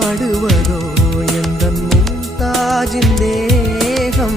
പാടുവതോ എന്തൻ മുത്താജിൻ്റെ ദേഹം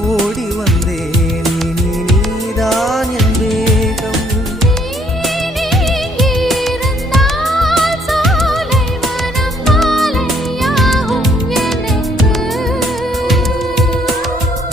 ഓടി വന്നേ നീ നീതാൻ എൻ്റെ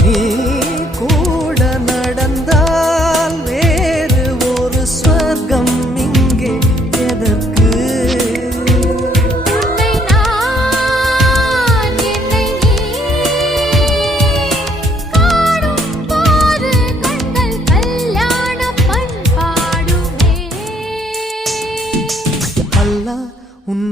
நீ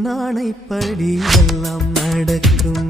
நாணைப்படி எல்லாம் நடக்கும்